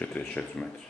44 metri.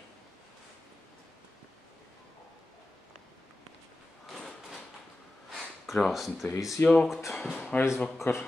Krāsni te izjaukt aizvakar.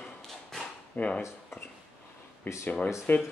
Jā, aizvakar. Viss jau aizved.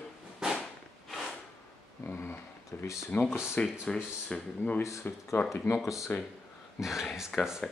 Mm, Te viss ir nokasīts, viss, ir- nu, viss ir kārtīgi nokasīja. Divreiz kasē.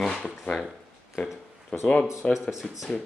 Nopakt, lai tad tos vārdus aiztaisīts ir.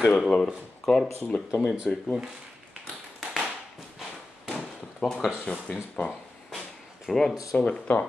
Te vēl var kārpus uzlikt tam līdzīgi. Un vakars jau, principā, vārdus salikt tā.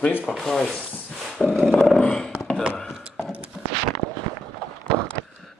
Principā, kā es Tā.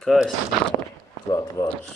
Kā es klāt vārdus?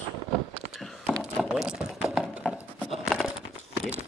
Oi. Ir.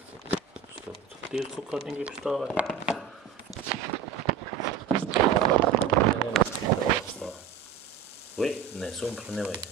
Stop. Tieši kaut kādi negrib stāvēt. Ui, nē, sumpru nevajag.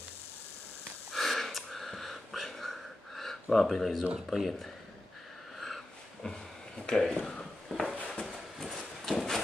Labi, lai zums paiet. Okay.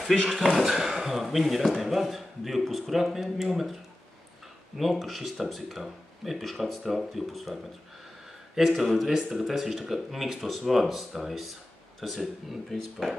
Fiška tāda, viņi ir astoņi vārdi, 2,5 kvadrātmilimetri. Nu, ka šis tabs ir kā, ir piši kāds tālāk 2,5 kvadrātmetri. Es, ka, es tagad esmu tā kā mikstos vārdus stājis. Tas ir, nu, principā,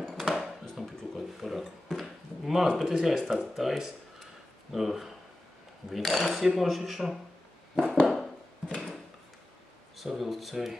es nopirku kaut kādu parāk maz, bet es jāizstādu stājis. Uh, Viens tas iebaušu iekšā. Savilcēju.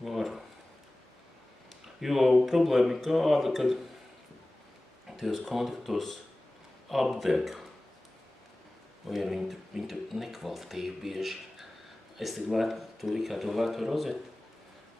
Varu. Jo problēma ir kāda, kad tajos kontaktos apdeg. Vai arī viņi, viņi tur nekvalitīvi bieži. Es tik lētu, to kā to lētu rozeti,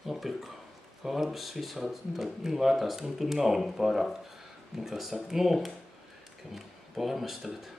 nopirku kārbas visādas, nu, tā, nu, lētās, nu, tur nav viņa pārāk, nu, kā saka, nu, kam pārmest tagad.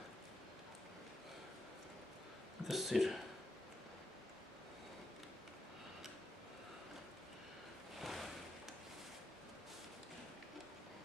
Kas ir?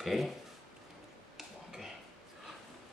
Ok. Ok.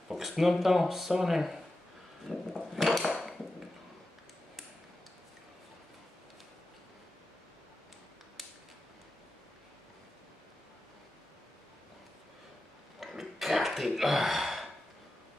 Pakustinām tā uz sāniem. Kārtīgi. Ah.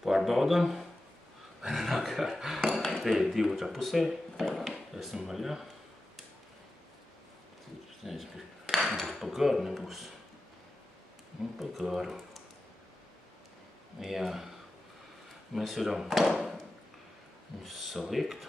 Pārbaudam. Vai nenāk ar- Te ir divi otrā pusē. Esam vaļā. Es nezinu, būs pa garu, nebūs. Nu, pa garu. Jā. Mēs varam viņus saliekt.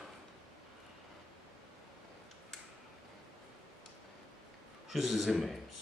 Šis ir zemējums.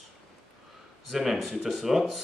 Zemējums ir tas vats,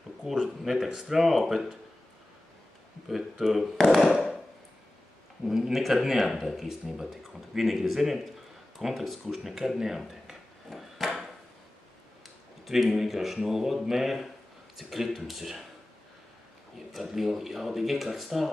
pa kuru netek strāva, bet, bet uh, nekad neapdeg īstenībā tik kontakti. Vienīgi zemējums kontakts, kurš nekad neapdeg. Bet viņi vienkārši nolod mēri, cik kritums ir. Kad liela jaudīga iekārta stāv,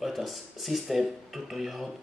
vai tās sistēma tur to jaudu.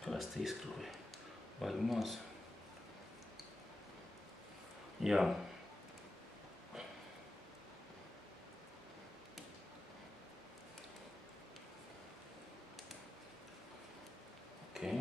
Kā es te izkrūvēju? Vajag maz. Jā. Okay.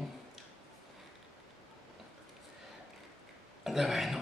Давай, nu.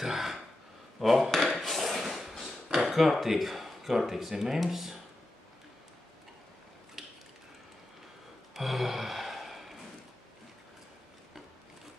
Tā. O. Tā kārtīgi, kārtīgi zemējums.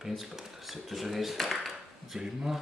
Principā tas ir uzreiz dziļumā.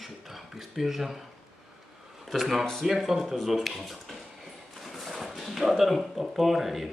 Šeit tā piespiežam. Tas nāks uz vienu kontaktu, uz otru kontaktu. Tā daram pa pārējiem.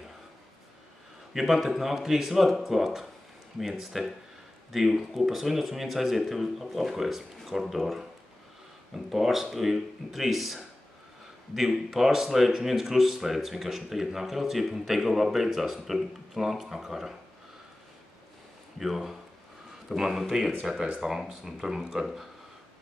Jo man te nāk trīs vadi klāt. Viens te divi kopas vienots un viens aiziet ap, apkojas koridoru. Un pāris, trīs, divi pārslēdži un viens krustslēdz. Vienkārši un te iet nāk elcība un te galā beidzās un tur lamps nāk ārā. Jo tad man no te iet sētais lamps un tur man kad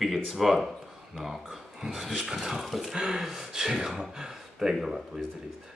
pieci vadi nāk. Un tad viņš pat galā, te galā to izdarīt.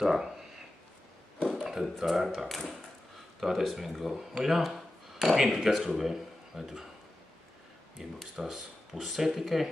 Tā. Tad tā ir tā. Tā taisam vienu galu vaļā. Vienu tikai atskrūvēju, lai tur iebakstās pusē tikai.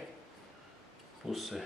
Pusē.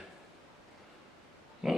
Nu,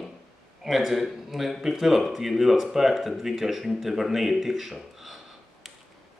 vajadzēja, ne, pirkt lielāk, ja lielāk spēka, tad vienkārši viņi te var neiet iekšā.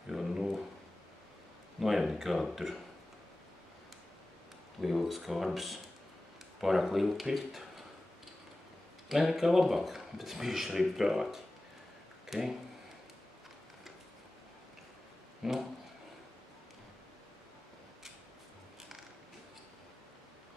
Jo, nu, nav jau nekāda tur lielu skarbus, pārāk lielu pirkt. Nē, nekā labāk, bet bijuši arī prāti. Okay. Nu.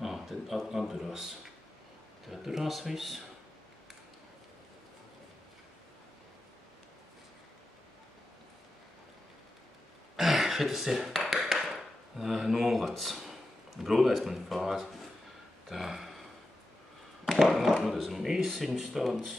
Ah, tad at atdurās. Tad atdurās viss. Šeit tas ir uh, nolats. Brūdais man ir fāze. Tā. Nu, nodesim īsiņus tādus.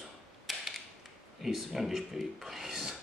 Gan bišķi pīpa. Īsi.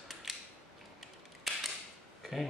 Okay.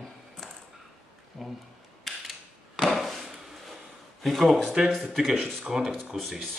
Un. Ja kaut kas teiks, tad tikai šis kontakts kusīs.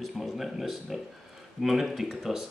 Vismaz ne, nesadēļ. Man nepatika tās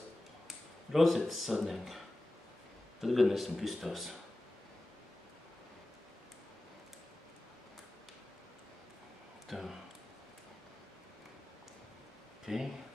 rozetes sadēļ. Tad gan esmu pistās. Tā. Ok.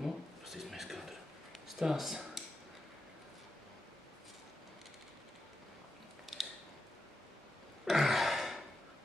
Nu, pastīsimies katru stās.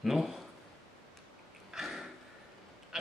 Nu.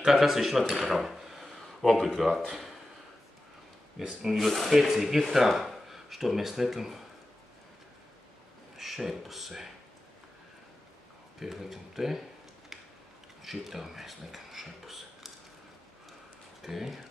Kā tas ir par obligāti. Es, un ļoti spēcīgi ir tā, Što mēs liekam šeit pusē. Pieliekam te. Šitā mēs liekam šeit pusē. Okay.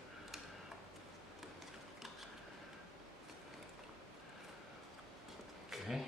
Okay.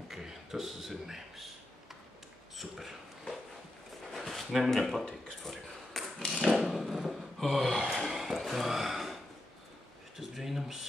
Okay. Tas ir mēms. Super. Ne, man jau patīk, kas parīk. Oh, tā. Šitas brīnums.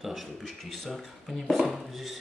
Tā šo bišķi īsāk paņemsim uzis.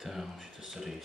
Tā, un šitas arī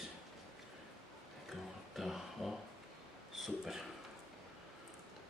tā, o, super.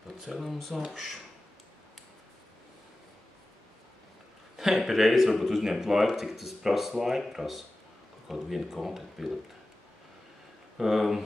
Pacēlam uz augšu. Nē, pie reizes varbūt uzņemt laiku, cik tas prasa laiku, prasa kaut kādu vienu kontaktu pielikt. Um,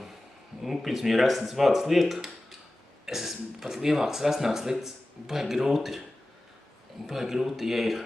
nu, pirms viņi ir esams vārds liek, es esmu pat lielāks, resnāks likts, baigi grūti ir. Baigi grūti, ja ir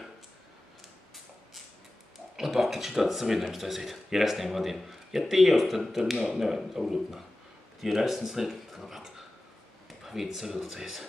labāk ir šitāds savienojums taisīt, ja resniem vadiem. Ja tievs, tad, tad nav, nevajag augļūt. Bet ja resnes liek, tad labāk pavīd savilcies.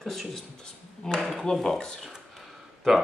Kas šis, tas man tik labāks ir. Tā.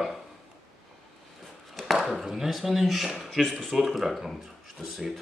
Tā brūnais vaniņš. Šis pusotru kvadrātmetru. Šitas iet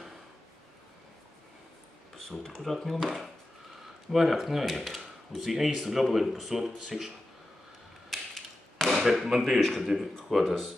pusotru kvadrātmilmetru. Vairāk nevajag. Uz īstu gabaliņu pusotru tas iekšā. Bet man bijuši, kad ir kaut kādās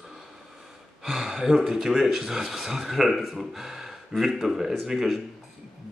eltīķi liekšas tās pusotru kvadrātmilmetru virtuvē. Es vienkārši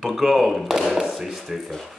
bagalni pēc iztiekā. Virtuvē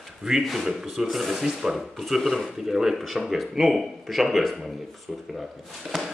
pusotru kvadrātmilmetru. Es vispār kvadrātmilmetru tikai liek priekš apgaismu. Nu, priekš apgaismu man liek pusotru kvadrātmilmetru.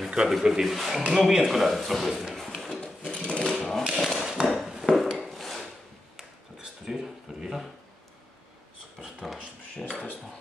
Nekāda gadījuma. Nu, viens kvadrātmilmetrs apgaismu. tur ir, tur ir. Super tāši, šies tas nav.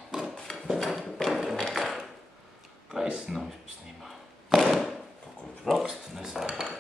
Gaisa nav izpasnībā. Kaut ko raksta, nezinu.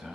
Tā.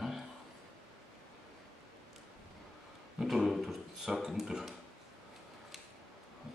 Nu, tur, tur saka, nu, tur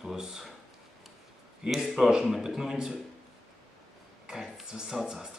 tos iesprāšana, bet, nu, viņas tas saucās.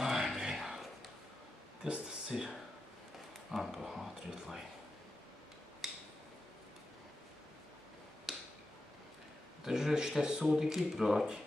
Ai, blīn. Kas tas ir? Ā, pa ātriet, lai. Dažreiz šitais sūdīgi prāķi.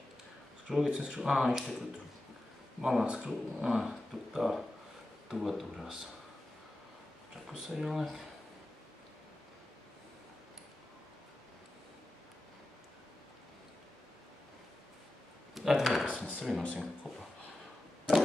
Skrūvīts skrūvīts. Ā, viņš te tur malā skrūvīts. Ā, tur tā, to turās. Otrā pusē jāliek. Nē, tā mēs viņus savienosim kopā.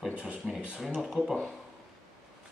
Paņemsim mīnīgi savienot kopā.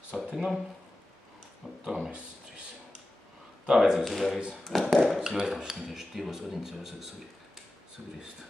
Satinam. Un tā mēs trīsim. Tā vajadzēs uzreiz. Es aizlaušu tieši divos vadiņus jau vajag sagriezt.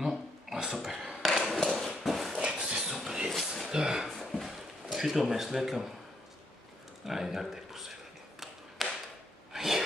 Nu, super. Šito mēs liekam Nē, ar te pusē. Jā.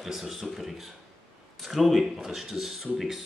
Tas ir superīgs. Skrūvī, kas ir sūdīgs.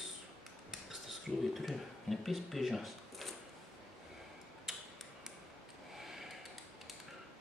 Kas tas skrūvī tur ir? Nepiespiežās.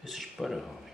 Es viņš parāvu viņu.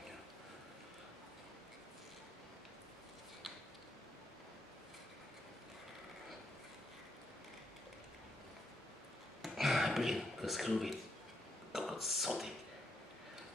Ai, Blin, kas skrūvī. Kaut kāds sūdīgi.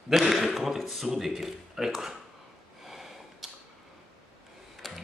Daļai šie kontakti sūdīgi ir. Kur?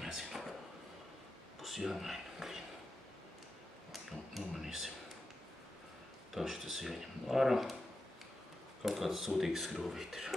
Nezinu. Būs jāmaina. Nu, nomanīsim. Tā šitas jāņem ārā. Kaut kāds sūdīgs skrūvīt ir.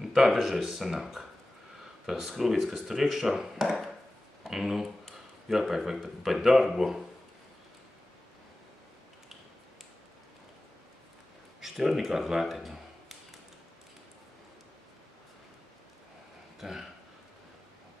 Nu, tā dažreiz sanāk. Tās skrūvītes, kas tur iekšā, nu, jāpērk vai pat, pat dārgo.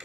Ok.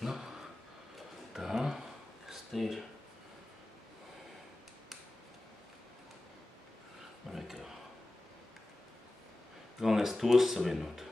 Nu, tā, kas te ir? Vajag jau. Galvenais tos savienot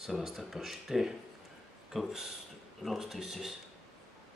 savā starpā šitie. Kaut kas raustīsies.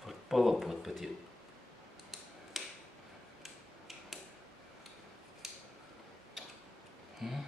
Var palapot, bet ja Hmm.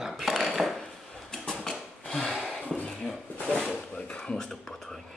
Labi. Jā, stopot vajag, nostopot vajag.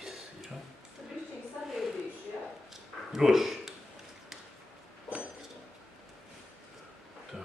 Viss ir. Bišķiņ sabiedrīšu, jā? Droši. Tā.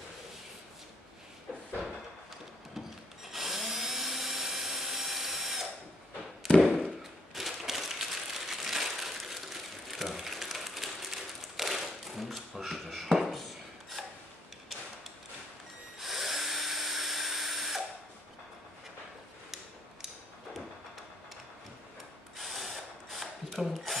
Perfecto.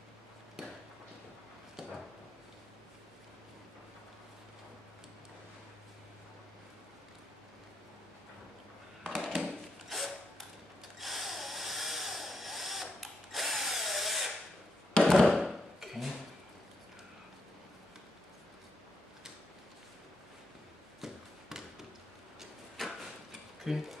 Ok.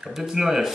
Когда ты ноешь?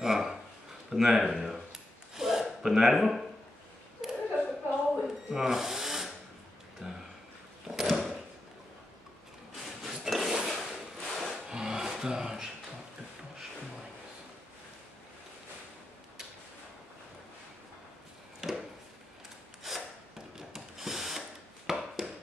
А, под нерву. Под нерву? А. Так. А, так же.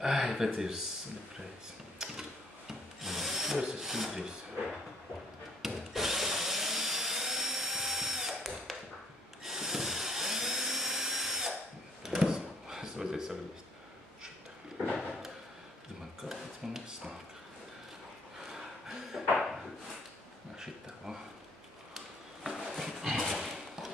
Ai, vai ter.